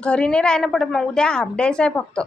घरी नाही राहणं पडत मग उद्या हाफ डेच आहे फक्त.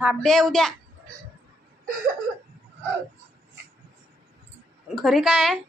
हाफ डे आहे उद्या. घरी काय आहे?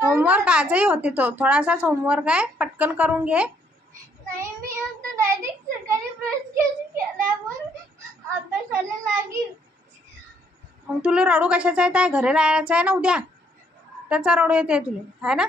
होमवर्क आजही होते तो. थोडासाच होमवर्क आहे. पटकन करून घे. नाही मी डायरेक्ट सकाळी ब्रश अभ्यासाला मग तुला रडू कशाचा येत आहे घरी राहायचं आहे ना उद्या? त्याचा रडू येते तुला. आहे. ना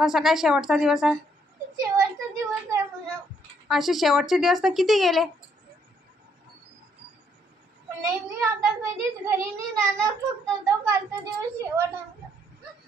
कसा काय शेवटचा दिवस आहे? शेवटचा दिवस आहे मला असे शेवटचे दिवस तर किती गेले?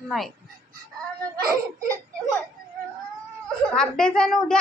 नाही हाफ डेच आहे ना उद्या.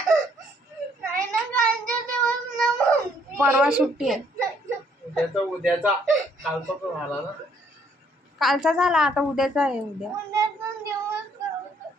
परवा सुट्टी आहे. उद्याचा उद्याचा. कालचा तर झाला ना. कालचा झाला आता उद्याचा आहे उद्या उद्याचा दिवस राहू दे.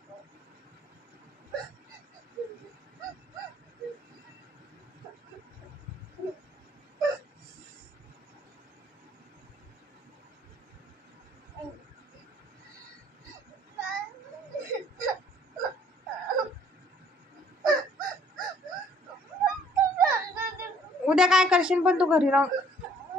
उद्या काय करशील पण तू घरी राहून?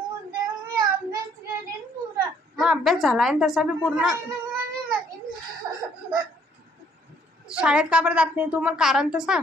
उद्या मी अभ्यास करेन पुरा मग अभ्यास झाला ना तसा बी पूर्ण. शाळेत का बरं जात नाही तू? मग कारण तर सांग.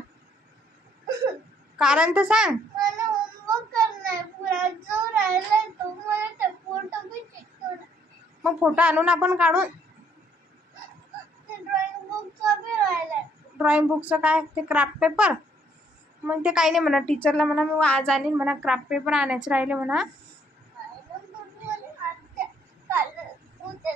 कारण तर सांग. मला होमवर्क करणार पुरा जो राहिलाय तो. मला त्या फोटो बी चेक कर मग फोटो आणून आपण काढून? ते ड्रॉइंग बुकचा बी राहिलाय. ड्रॉइंग बुकचं काय? ते क्राफ्ट पेपर मग ते काही नाही म्हणा टीचरला म्हणा मी आज आणीन म्हणा क्राफ्ट पेपर आणायचे राहिले म्हणा.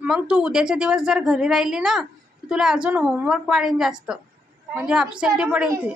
मग तू उद्याचे दिवस जर घरी राहिली ना तर तुला अजून होमवर्क वाढेल जास्त. म्हणजे absentee पडेल ते.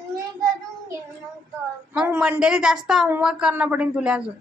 मग मंडेला जास्त होमवर्क करणं पडेल तुला अजून.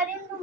करीन तू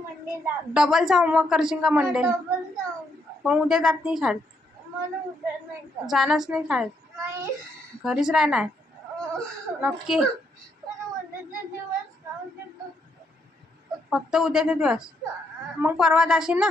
डबलचा होमवर्क करशील का मंडेला डबल जाऊन पण उद्या जात नाही शाळेत? मला उद्या नाही का जाणंच नाही शाळेत? नाही. घरीच राहणार? नक्की. मला उद्याचा दिवस राहू दे फक्त. उद्याचे दिवस? मग परवा जाशील ना?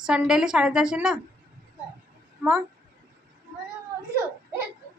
संडेला शाळेत जाशील ना? मग? मला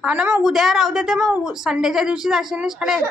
हा ना मग उद्या राहू दे ते मग संडेच्या दिवशी जाशील ना शाळेत?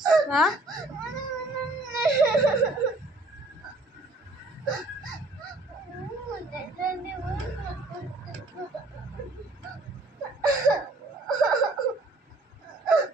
हा?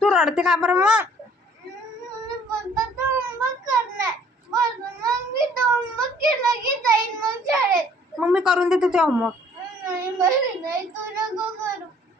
तू रडते का बरं मग मग मी करून देते ते होमवर्क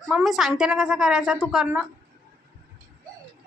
मग मी सांगते ना कसं करायचं तू कर ना दिवस घरी राहायचे हं? कालचा दिवस घरी राहायचे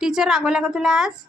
टीचर रागवल्या का तुला आज?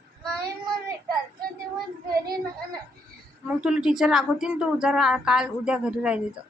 मग तुला टीचर रागवतील? तू जर आ- काल उद्या घरी राहिली तर.